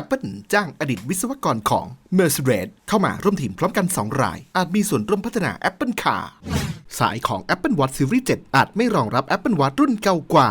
Apple จ้างอดีตวิศวกรของ Mercedes เข้ามาร่วมทีมพร้อมกัน 2 ราย อาจมีส่วนร่วมพัฒนา Apple Car สายของ Apple Watch Series 7 อาจไม่รองรับ Apple Watch รุ่นเก่ากว่า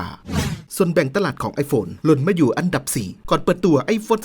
ส่วนแบ่งตลาดของ iPhone หล่นมาอยู่อันดับ 4 ก่อนเปิดตัว iPhone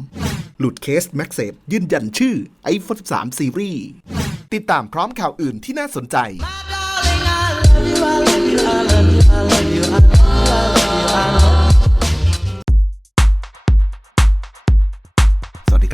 13 หลุดเคส MagSafe ยืนยันชื่อ iPhone 13 Series ติดตามพร้อมข่าวอื่นที่น่าสนใจ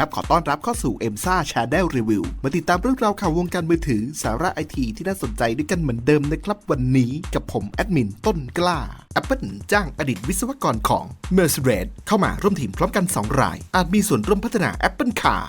ครับ ขอต้อนรับเข้าสู่ e m s a Channel Review มาติดตามเรื่องราวข่าววงการมือถือ สาระไอทีที่น่าสนใจด้วยกันเหมือนเดิมนะครับวันนี้กับผมแอดมินต้นกล้า Apple จ้างอดีตวิศวกรของ Mercedes เข้ามาร่วมทีมพร้อมกัน 2 ราย อาจมีส่วนร่วมพัฒนา Apple Car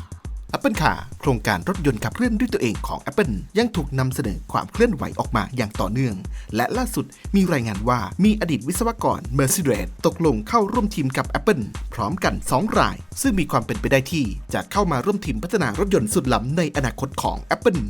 Apple Car โครงการรถยนต์ขับเคลื่อนด้วยตัวเองของ Apple ยังถูกนำเสนอความเคลื่อนไหวออกมาอย่างต่อเนื่อง และล่าสุดมีรายงานว่ามีอดีตวิศวกร Mercedes ตกลงเข้าร่วมทีมกับ Apple พร้อมกัน 2 ราย ซึ่งมีความเป็นไปได้ที่จะเข้ามาร่วมทีมพัฒนารถยนต์สุดล้ำในอนาคตของ Apple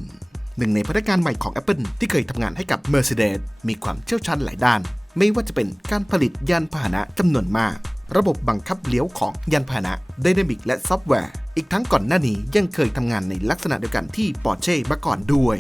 หนึ่งในพนักงานใหม่ของ Apple ที่เคยทำงานให้กับ Mercedes มีความเชี่ยวชาญหลายด้าน ไม่ว่าจะเป็นการผลิตยานพาหนะจำนวนมาก ระบบบังคับเลี้ยวของยานพาหนะ Dynamic และซอฟต์แวร์ อีกทั้งก่อนหน้านี้ยังเคยทำงานในลักษณะเดียวกันที่ Porsche มาก่อนด้วย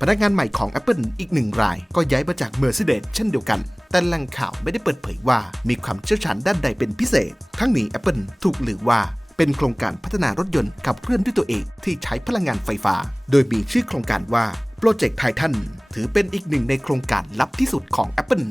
พนักงานใหม่ของ Apple อีกหนึ่งราย ก็ย้ายมาจาก Mercedes เช่นเดียวกัน แต่แหล่งข่าวไม่ได้เปิดเผยว่ามีความเชี่ยวชาญด้านใดเป็นพิเศษ ทั้งนี้ Apple ถูกหรือว่าเป็นโครงการพัฒนารถยนต์ขับเคลื่อนด้วยตัวเองที่ใช้พลังงานไฟฟ้า โดยมีชื่อโครงการว่า Project Titan ถือเป็นอีกหนึ่งในโครงการลับที่สุดของ Apple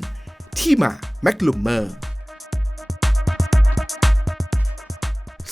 ที่มา m a c l u m e r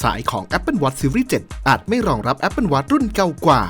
สายของ Apple Watch Series 7 อาจไม่รองรับ Apple Watch รุ่นเก่ากว่า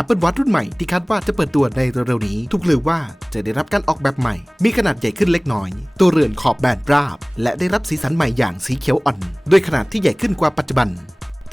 Apple Watch รุ่นใหม่ที่คาดว่าจะเปิดตัวในเร็วๆนี้ ถูกลือว่าจะได้รับการออกแบบใหม่ มีขนาดใหญ่ขึ้นเล็กน้อย ตัวเรือนขอบแบนราบ และได้รับสีสันใหม่อย่างสีเขียวอ่อน ด้วยขนาดที่ใหญ่ขึ้นกว่าปัจจุบัน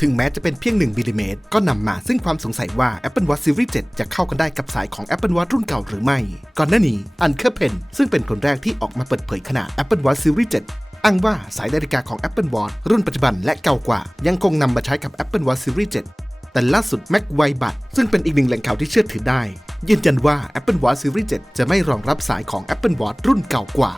ถึงแม้จะเป็นเพียง 1มิลลิเมตรก็นำมาซึ่งความสงสัยว่า Apple Watch Series 7 จะเข้ากันได้กับสายของ Apple Watch รุ่นเก่าหรือไม่ ก่อนหน้านี้อันเคอร์เพนซึ่งเป็นคนแรกที่ออกมาเปิดเผยขนาด Apple Watch Series 7 อ้างว่าสายนาฬิกาของ Apple Watch รุ่นปัจจุบันและเก่ากว่า ยังคงนำมาใช้กับ Apple Watch Series 7 แต่ล่าสุด m a c w i b u t ซึ่งเป็นอีกหนึ่งแหล่งข่าวที่เชื่อถือได้ ยืนยันว่า Apple Watch Series 7 จะไม่รองรับสายของ Apple Watch รุ่นเก่ากว่า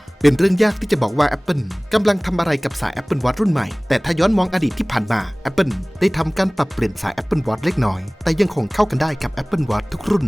เป็นเรื่องยากที่จะบอกว่า Apple กำลังทำอะไรกับสาย Apple Watch รุ่นใหม่ แต่ถ้าย้อนมองอดีตที่ผ่านมา Apple ได้ทำการปรับเปลี่ยนสาย Apple Watch เล็กน้อย แต่ยังคงเข้ากันได้กับ Apple Watch ทุกรุ่น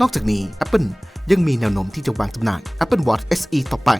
นอกจากนี้ Apple ยังมีแนวโน้มที่จะวางจำหน่าย Apple Watch SE ต่อไป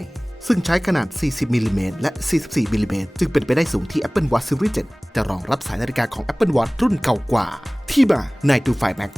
ซึ่งใช้ขนาด 40มิลลิเมตรและ 44มิลลิเมตรจึงเป็นไปได้สูงที่ Apple Watch Series 7 จะรองรับสายนาฬิกาของ Apple Watch รุ่นเก่ากว่า ที่มาในดูไฟ Mac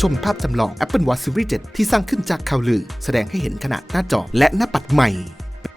ชมภาพจำลอง Apple Watch Series 7 ที่สร้างขึ้นจากข่าวลือ แสดงให้เห็นขนาดหน้าจอและหน้าปัดใหม่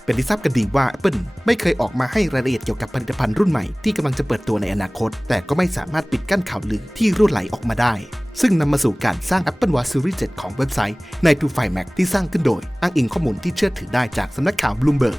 เป็นที่ทราบกันดีว่า Apple ไม่เคยออกมาให้รายละเอียดเกี่ยวกับผลิตภัณฑ์รุ่นใหม่ที่กำลังจะเปิดตัวในอนาคต แต่ก็ไม่สามารถปิดกั้นข่าวลือที่รั่วไหลออกมาได้ ซึ่งนำมาสู่การสร้าง Apple Watch Series 7 ของเว็บไซต์ใน t o f i Mac ที่สร้างขึ้นโดย อ้างอิงข้อมูลที่เชื่อถือได้จากสำนักข่าว Bloomberg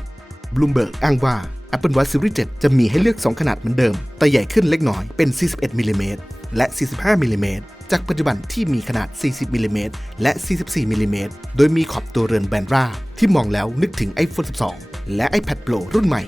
Bloomberg อ้างว่า Apple Watch Series 7 จะมีให้เลือก 2 ขนาดเหมือนเดิม แต่ใหญ่ขึ้นเล็กน้อยเป็น 41มิลลิเมตรและ 45มิลลิเมตร จากปัจจุบันที่มีขนาด 40มิลลิเมตรและ 44มิลลิเมตรโดยมีขอบตัวเรือนแบนราที่มองแล้วนึกถึง iPhone 12 และ iPad Pro รุ่นใหม่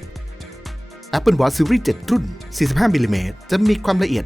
Apple Watch Series 7 รุ่น 45มิลลิเมตรจะมีความละเอียด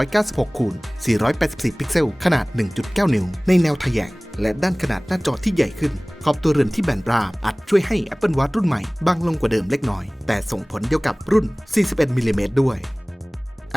396คูณ484 พิกเซล ขนาด 1.9 นิ้ว ในแนวทะแยง และด้านขนาดหน้าจอที่ใหญ่ขึ้น ขอบตัวเรือนที่แบนราบอาจช่วยให้ Apple Watch รุ่นใหม่บางลงกว่าเดิมเล็กน้อย แต่ส่งผลเดียวกับรุ่น 41มิลลิเมตรด้วย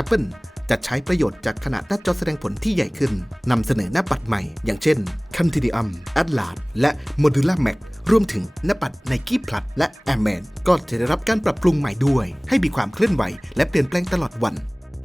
Apple จะใช้ประโยชน์จากขนาดหน้าจอแสดงผลที่ใหญ่ขึ้นนำเสนอหน้าปัดใหม่ อย่างเช่น Continuum Atlas และ Modular Max รวมถึงหน้าปัด Nike Plus และ Airman ก็จะได้รับการปรับปรุงใหม่ด้วย ให้มีความเคลื่อนไหว และเปลี่ยนแปลงตลอดวัน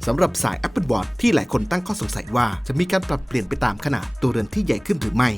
สำหรับสาย Apple Watch ที่หลายคนตั้งข้อสงสัยว่าจะมีการปรับเปลี่ยนไปตามขนาดตัวเรือนที่ใหญ่ขึ้นหรือไม่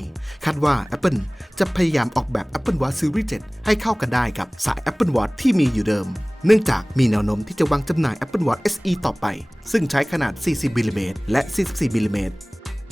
คาดว่า Apple จะพยายามออกแบบ Apple Watch Series 7 ให้เข้ากันได้กับสาย Apple Watch ที่มีอยู่เดิม เนื่องจากมีแนวโน้มที่จะวางจำหน่าย Apple Watch SE ต่อไป ซึ่งใช้ขนาด 40มิลลิเมตรและ 44มิลลิเมตร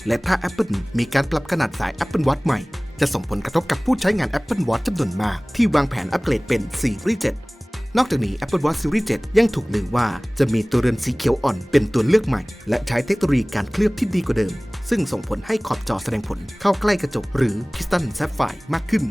และถ้า Apple มีการปรับขนาดสาย Apple Watch ใหม่ จะส่งผลกระทบกับผู้ใช้งาน Apple Watch จำนวนมาก ที่วางแผนอัปเกรดเป็น Series 7 นอกจากนี้ Apple Watch Series 7 ยังถูกลือว่าจะมีตัวเรือนสีเขียวอ่อนเป็นตัวเลือกใหม่ และใช้เทคโนโลยีการเคลือบที่ดีกว่าเดิม ซึ่งส่งผลให้ขอบจอแสดงผลเข้าใกล้กระจกหรือ Crystal Sapphire มากขึ้น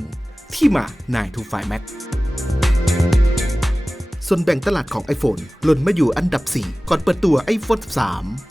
ที่มา9 to 5 Max ส่วนแบ่งตลาดของ iPhone หล่นมาอยู่อันดับ 4 ก่อนเปิดตัว iPhone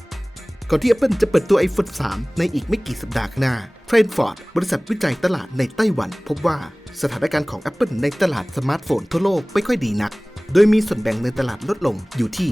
13 ก่อนที่ Apple จะเปิดตัว iPhone 13 ในอีกไม่กี่สัปดาห์ข้างหน้าเทรนฟอร์ดบริษัทวิจัยตลาดในไต้หวัน พบว่าสถานการณ์ของ Apple ในตลาดสมาร์ทโฟนทั่วโลกไม่ค่อยดีนัก โดยมีส่วนแบ่งในตลาดลดลงอยู่ที่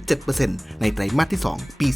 13.7%ในไตรมาสที่ 2 ปี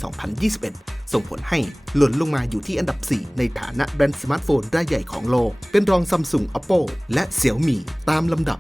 2021 ส่งผลให้หล่นลงมาอยู่ที่อันดับ 4 ในฐานะแบรนด์สมาร์ทโฟนรายใหญ่ของโลก เป็นรองซัมซุง Oppo และ Xiaomi ตามลำดับ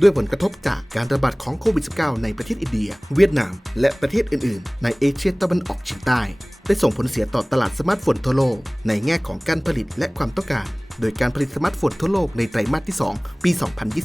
ด้วยผลกระทบจากการระบาดของโควิด -19 ในประเทศอินเดีย เวียดนาม และประเทศอื่น ๆ ในเอเชียตะวันออกเฉียงใต้ ได้ส่งผลเสียต่อตลาดสมาร์ทโฟนทั่วโลกในแง่ของการผลิตและความต้องการ โดยการผลิตสมาร์ทโฟนทั่วโลกในไตรมาสที่ 2 ปี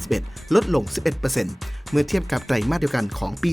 2021 ลดลง 11%เมื่อเทียบกับไตรมาสเดียวกันของปี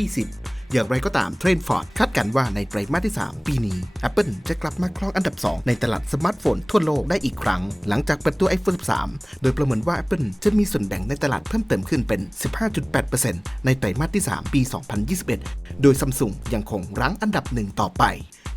2020 อย่างไรก็ตามเทรนฟอร์ดคาดการว่าในไตรมาสที่ 3 ปีนี้ Apple จะกลับมาครองอันดับ 2 ในตลาดสมาร์ทโฟนทั่วโลกได้อีกครั้ง หลังจากเปิดตัว iPhone 13 โดยประเมินว่า Apple จะมีส่วนแบ่งในตลาดเพิ่มเติมขึ้นเป็น 15.8%ในไตรมาสที่ 3 ปี 2021 โดย Samsung ยังคงรั้งอันดับหนึ่งต่อไป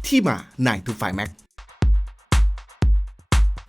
ที่มา9 to 5 Mac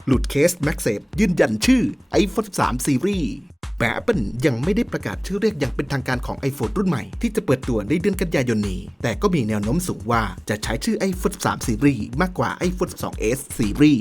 หลุดเคส MagSafe ยืนยันชื่อ iPhone 13 Series แต่ Apple ยังไม่ได้ประกาศชื่อเรียกอย่างเป็นทางการของ iPhone รุ่นใหม่ ที่จะเปิดตัวในเดือนกันยายนนี้ แต่ก็มีแนวโน้มสูงว่าจะใช้ชื่อ iPhone 13 Series มากกว่า iPhone 12s Series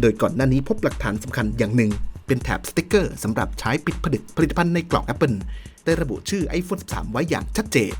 โดยก่อนหน้านี้พบหลักฐานสำคัญอย่างหนึ่ง เป็นแถบสติกเกอร์สำหรับใช้ปิดผนึกผลิตภัณฑ์ในกล่อง Apple ได้ระบุชื่อ iPhone 13ไว้อย่างชัดเจน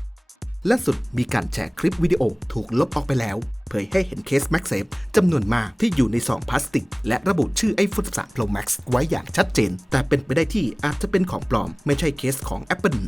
ล่าสุดมีการแชร์คลิปวิดีโอถูกลบออกไปแล้ว เผยให้เห็นเคส MagSafe จำนวนมากที่อยู่ในซองพลาสติก และระบุชื่อ iPhone 13 Pro Max ไว้อย่างชัดเจน แต่เป็นไปได้ที่อาจจะเป็นของปลอม ไม่ใช่เคสของ Apple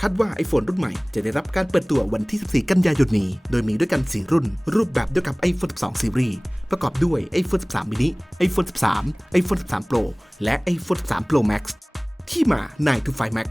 คาดว่า iPhone รุ่นใหม่จะได้รับการเปิดตัววันที่ 14 กันยายนนี้ โดยมีด้วยกัน 4 รุ่น รูปแบบเดียวกับ iPhone 12 Series ประกอบด้วย iPhone 13 mini iPhone 13 iPhone 13 Pro และ iPhone 13 Pro Max ที่มา9 to 5 Mac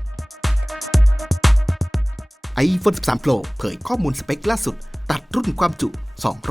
iPhone 13 Pro เผยข้อมูลสเปคล่าสุด ตัดรุ่นความจุ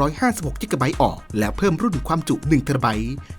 256 g b ออก แล้วเพิ่มรุ่นความจุ1 t b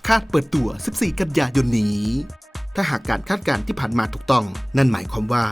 คาดเปิดตัว 14 กันยายนนี้ ถ้าหากการคาดการณ์ที่ผ่านมาถูกต้อง นั่นหมายความว่า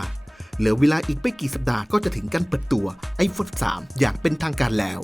เหลือเวลาอีกไม่กี่สัปดาห์ก็จะถึงการเปิดตัว iPhone 13อย่างเป็นทางการแล้ว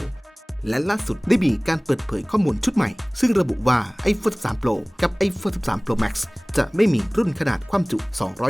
และล่าสุดได้มีการเปิดเผยข้อมูลชุดใหม่ ซึ่งระบุว่า iPhone 13 Pro กับ iPhone 13 Pro Max จะไม่มีรุ่นขนาดความจุ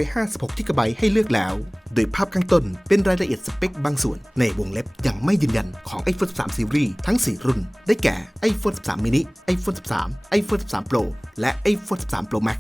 256 g b ให้เลือกแล้ว โดยภาพข้างต้นเป็นรายละเอียดสเปคบางส่วนในวงเล็บยังไม่ยืนยันของ iPhone 13 Series ทั้ง 4 รุ่น ได้แก่ iPhone 13 mini iPhone 13 iPhone 13 Pro และ iPhone 13 Pro Max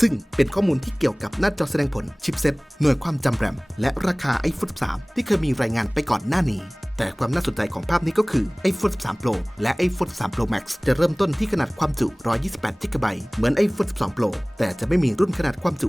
ซึ่งเป็นข้อมูลที่เกี่ยวกับหน้าจอแสดงผล ชิปเซ็ตหน่วยความจำแรม และราคา iPhone 13 ที่เคยมีรายงานไปก่อนหน้านี้ แต่ความน่าสนใจของภาพนี้ก็คือ iPhone 13 Pro และ iPhone 13 Pro Max จะเริ่มต้นที่ขนาดความจุ 128 g b เหมือน iPhone 12 Pro แต่จะไม่มีรุ่นขนาดความจุ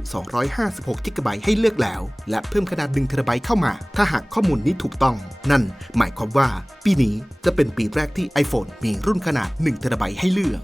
256 g b ให้เลือกแล้ว และเพิ่มขนาด 1 t b เข้ามา ถ้าหากข้อมูลนี้ถูกต้อง นั่นหมายความว่า ปีนี้จะเป็นปีแรกที่ iPhone มีรุ่นขนาด 1 t b ให้เลือก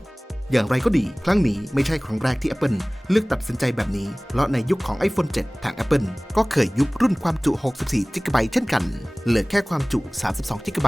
อย่างไรก็ดี ครั้งนี้ไม่ใช่ครั้งแรกที่ Apple เลือกตัดสินใจแบบนี้ เพราะในยุคของ iPhone 7 ทาง Apple ก็เคยยุบรุ่นความจุ 64 g b เช่นกัน เหลือแค่ความจุ 32 g b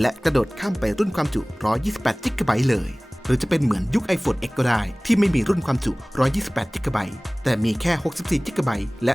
และกระโดดข้ามไปรุ่นความจุ 128 g b เลยหรือจะเป็นเหมือนยุค iPhone X ก็ได้ ที่ไม่มีรุ่นความจุ 128 g b แต่มีแค่ 64 g b และ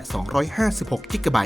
256 g b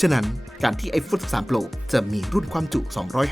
ฉะนั้นการที่ iPhone 13 Pro จะมีรุ่นความจุ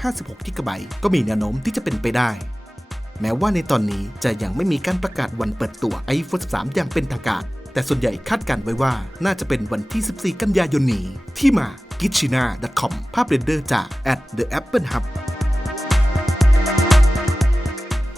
256 g b ก็มีแนวโน้มที่จะเป็นไปได้ แม้ว่าในตอนนี้จะยังไม่มีการประกาศวันเปิดตัว iPhone 13 อย่างเป็นทางการ แต่ส่วนใหญ่คาดการไว้ว่าน่าจะเป็นวันที่ 14 กันยายนนี้ ที่มา g i c h i n a c o m ภาพเรนเดอร์จาก at the Apple Hub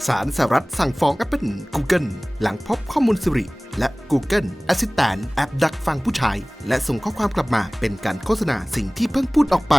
ศาลสหรัฐสั่งฟ้อง Apple Google หลังพบข้อมูลสิริ และ Google Assistant แอปดักฟังผู้ชาย และส่งข้อความกลับมาเป็นการโฆษณาสิ่งที่เพิ่งพูดออกไป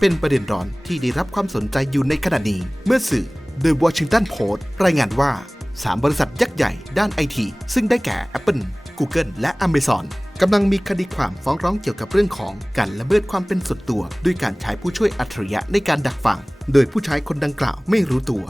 เป็นประเด็นร้อนที่ได้รับความสนใจอยู่ในขณะนี้ เมื่อสื่อ The Washington Post รายงานว่า 3 บริษัทยักษ์ใหญ่ด้านไอทีซึ่งได้แก่ Apple Google และ Amazon กำลังมีคดีความฟ้องร้องเกี่ยวกับเรื่องของการละเมิดความเป็นส่วนตัว ด้วยการใช้ผู้ช่วยอัจฉริยะในการดักฟัง โดยผู้ใช้คนดังกล่าวไม่รู้ตัว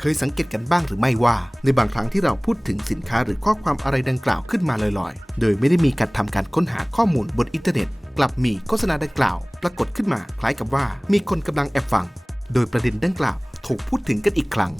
เคยสังเกตกันบ้างหรือไม่ว่า ในบางครั้งที่เราพูดถึงสินค้าหรือข้อความอะไรดังกล่าวขึ้นมาลอยๆ โดยไม่ได้มีการทำการค้นหาข้อมูลบนอินเทอร์เน็ต กลับมีโฆษณาดังกล่าว ปรากฏขึ้นมาคล้ายกับว่า มีคนกำลังแอบฟัง โดยประเด็นดังกล่าว ถูกพูดถึงกันอีกครั้ง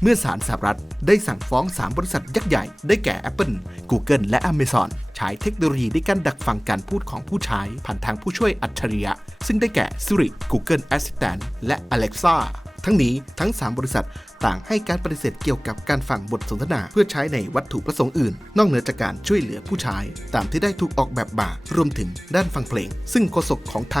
เมื่อศาลสหรัฐได้สั่งฟ้อง 3 บริษัทยักษ์ใหญ่ได้แก่ Apple Google และ Amazon ใช้เทคโนโลยีในการดักฟังการพูดของผู้ใช้ผ่านทางผู้ช่วยอัจฉริยะ ซึ่งได้แก่ Siri Google Assistant และ Alexa ทั้งนี้ทั้ง 3 บริษัทต่างให้การปฏิเสธเกี่ยวกับการฟังบทสนทนาเพื่อใช้ในวัตถุประสงค์อื่น นอกเหนือจากการช่วยเหลือผู้ใช้ตามที่ได้ถูกออกแบบมารวมถึงด้านฟังเพลง ซึ่งโฆษกของทา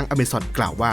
ง Amazon กล่าวว่า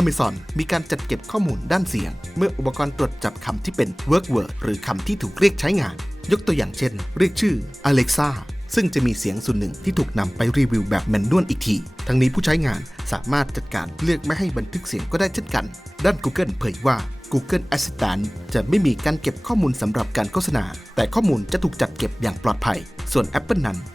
Amazon มีการจัดเก็บข้อมูลด้านเสียง เมื่ออุปกรณ์ตรวจจับคำที่เป็น work word หรือคำที่ถูกเรียกใช้งาน ยกตัวอย่างเช่น เรียกชื่อ Alexa ซึ่งจะมีเสียงส่วนหนึ่งที่ถูกนำไปรีวิวแบบแมนนวลอีกที ทั้งนี้ผู้ใช้งานสามารถจัดการเลือกไม่ให้บันทึกเสียงก็ได้เช่นกัน ด้าน Google เผยว่า Google Assistant จะไม่มีการเก็บข้อมูลสำหรับการโฆษณา แต่ข้อมูลจะถูกจัดเก็บอย่างปลอดภัย ส่วน Apple นั้น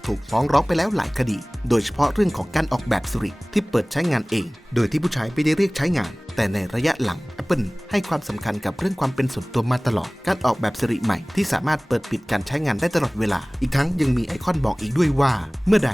ถูกฟ้องร้องไปแล้วหลายคดี โดยเฉพาะเรื่องของการออกแบบ Siri ที่เปิดใช้งานเอง โดยที่ผู้ใช้ไม่ได้เรียกใช้งาน แต่ในระยะหลัง Apple ให้ความสำคัญกับเรื่องความเป็นส่วนตัวมาตลอด การออกแบบ Siri ใหม่ที่สามารถเปิดปิดการใช้งานได้ตลอดเวลา อีกทั้งยังมีไอคอนบอกอีกด้วยว่า เมื่อใด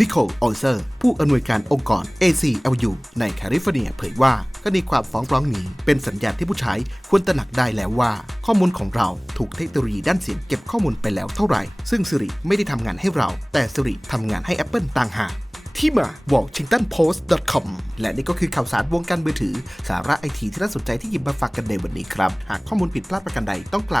นิโคลออเซอร์ ผู้อำนวยการองค์กร ACLU ในแคลิฟอร์เนียเผยว่าคดีความฟ้องร้องนี้เป็นสัญญาณที่ผู้ใช้ควรตระหนักได้แล้วว่า ข้อมูลของเราถูกเทคโนโลยีด้านเสียงเก็บข้อมูลไปแล้วเท่าไหร่ ซึ่งสิริไม่ได้ทำงานให้เรา แต่สิริทำงานให้ Apple ต่างหาก ที่มา washingtonpost.com และนี่ก็คือข่าวสารวงการมือถือ สาระไอทีที่น่าสนใจที่หยิบมาฝากกันในวันนี้ครับ หากข้อมูลผิดพลาดประการใดต้องกรา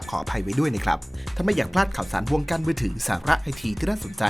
บขออภัยไว้ด้วยนะครับ ถ้าไม่อยากพลาดข่าวสารวงการมือถือ สาระไอทีที่น่าสนใจ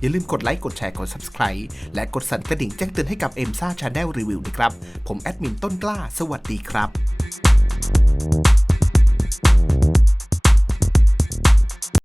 อย่าลืมกดไลค์กดแชร์กด subscribe และกดสั่นกระดิ่งแจ้งเตือนให้กับ m s a Channel Review นะครับผมแอดมินต้นกล้า สวัสดีครับ